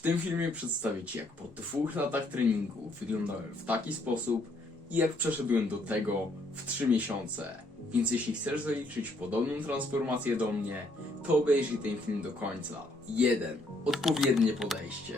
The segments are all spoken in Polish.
W tym filmie przedstawię Ci, jak po dwóch latach treningu wyglądałem w taki sposób i jak przeszedłem do tego w 3 miesiące. Więc jeśli chcesz zaliczyć podobną transformację do mnie, to obejrzyj ten film do końca. 1. Odpowiednie podejście.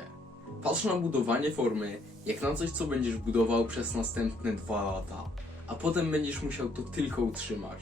Patrz na budowanie formy jak na coś, co będziesz budował przez następne dwa lata, a potem będziesz musiał to tylko utrzymać.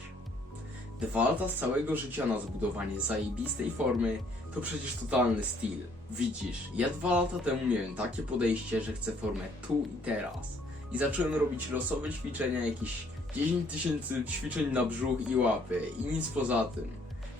Dwa lata z całego życia na zbudowanie zajebistej formy to przecież totalny styl. Widzisz, ja dwa lata temu miałem takie podejście, że chcę formę tu i teraz. I zacząłem robić losowe ćwiczenia, jakieś 10 tysięcy ćwiczeń na brzuch i łapy i nic poza tym.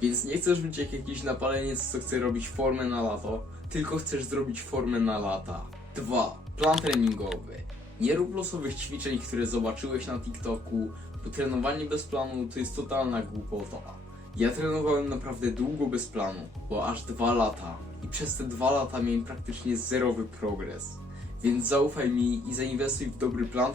Więc nie chcesz być jak jakiś napaleniec, co chce robić formę na lato, tylko chcesz zrobić formę na lata. 2. Plan treningowy. Nie rób losowych ćwiczeń, które zobaczyłeś na TikToku, bo trenowanie bez planu to jest totalna głupota. Ja trenowałem naprawdę długo bez planu, bo aż dwa lata. I przez te dwa lata miałem praktycznie zerowy progres. Więc zaufaj mi i zainwestuj w dobry plan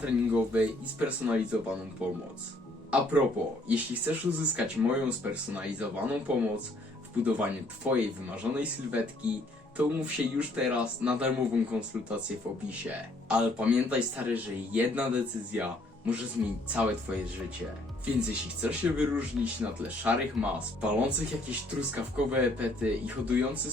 treningowy i spersonalizowaną pomoc. A propos, jeśli chcesz uzyskać moją spersonalizowaną pomoc w budowaniu Twojej wymarzonej sylwetki, to umów się już teraz na darmową konsultację w opisie. Ale pamiętaj stary, że jedna decyzja może zmienić całe Twoje życie. Więc jeśli chcesz się wyróżnić na tle szarych mas, palących jakieś truskawkowe epety i hodujących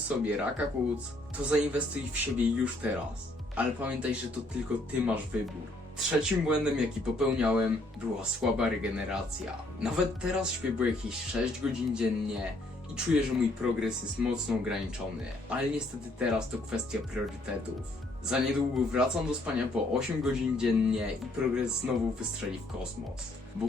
sobie raka płuc, to zainwestuj w siebie już teraz. Ale pamiętaj, że to tylko Ty masz wybór. Trzecim błędem, jaki popełniałem, była słaba regeneracja. Nawet teraz śpię jakieś 6 godzin dziennie i czuję, że mój progres jest mocno ograniczony, ale niestety teraz to kwestia priorytetów. Za niedługo wracam do spania po 8 godzin dziennie i progres znowu wystrzeli w kosmos. Bo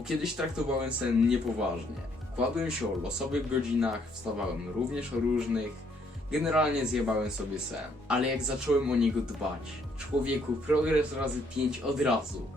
kiedyś traktowałem sen niepoważnie. Kładłem się o losowych godzinach, wstawałem również o różnych, Generalnie zjebałem sobie sen, ale jak zacząłem o niego dbać, człowieku, progres razy 5 od razu.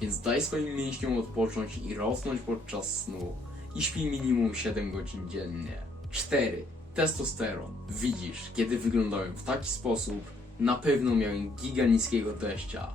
Więc daj swoim mięśniom odpocząć i rosnąć podczas snu i śpij minimum 7 godzin dziennie. 4. Testosteron. Widzisz, kiedy wyglądałem w taki sposób, na pewno miałem giga niskiego teścia.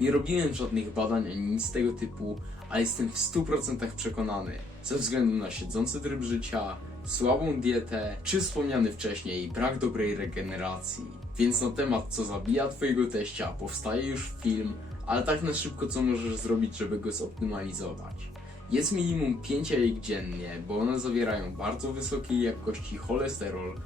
Nie robiłem żadnych badań ani nic tego typu, ale jestem w 100% przekonany, ze względu na siedzący tryb życia, słabą dietę, czy wspomniany wcześniej brak dobrej regeneracji. Więc na temat co zabija twojego teścia powstaje już film, ale tak na szybko co możesz zrobić, żeby go zoptymalizować. Jest minimum 5 jajek dziennie, bo one zawierają bardzo wysokiej jakości cholesterol,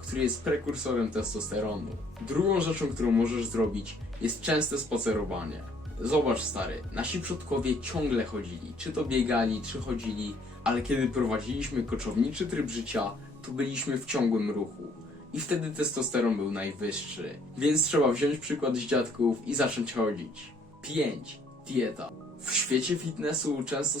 który jest prekursorem testosteronu. Drugą rzeczą, którą możesz zrobić, jest częste spacerowanie. Zobacz stary, nasi przodkowie ciągle chodzili, czy to biegali, czy chodzili, ale kiedy prowadziliśmy koczowniczy tryb życia, to byliśmy w ciągłym ruchu. I wtedy testosteron był najwyższy. Więc trzeba wziąć przykład z dziadków i zacząć chodzić. 5. Dieta. W świecie fitnessu często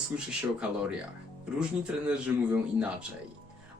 słyszy się o kaloriach. Różni trenerzy mówią inaczej.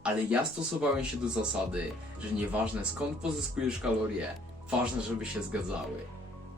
Ale ja stosowałem się do zasady, że nieważne skąd pozyskujesz kalorie, ważne żeby się zgadzały.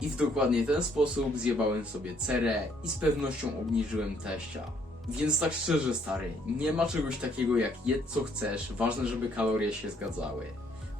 I w dokładnie ten sposób zjebałem sobie cerę i z pewnością obniżyłem teścia. Więc tak szczerze stary, nie ma czegoś takiego jak jedz co chcesz, ważne żeby kalorie się zgadzały.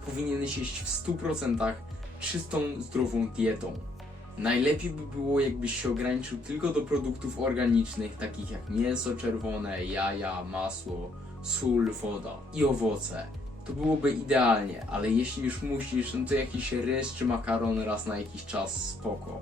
Powinieneś jeść w 100% czystą, zdrową dietą. Najlepiej by było jakbyś się ograniczył tylko do produktów organicznych, takich jak mięso czerwone, jaja, masło, sól, woda i owoce. To byłoby idealnie, ale jeśli już musisz, no to jakiś ryż czy makaron raz na jakiś czas spoko.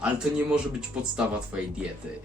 Ale to nie może być podstawa twojej diety.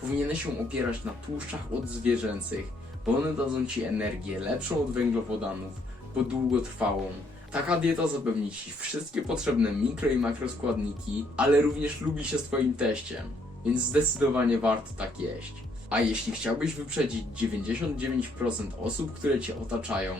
Powinieneś się opierać na tłuszczach odzwierzęcych, bo one dadzą ci energię lepszą od węglowodanów, bo długotrwałą. Taka dieta zapewni ci wszystkie potrzebne mikro i makroskładniki, ale również lubi się z twoim teściem, więc zdecydowanie warto tak jeść. A jeśli chciałbyś wyprzedzić 99% osób, które cię otaczają,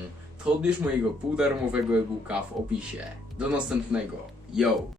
to odbierz mojego półdarmowego e-booka w opisie. Do następnego. Yo!